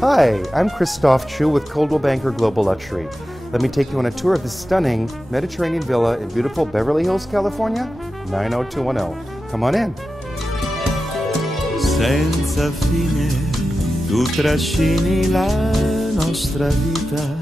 Hi, I'm Christophe Choo with Coldwell Banker Global Luxury. Let me take you on a tour of this stunning Mediterranean villa in beautiful Beverly Hills, California, 90210. Come on in. Senza fine tu trascini la nostra vita,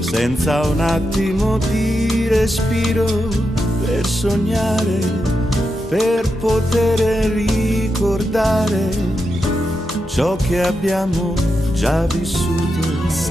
senza un attimo di respiro per sognare, per poter ricordare ciò che abbiamo já vissutas.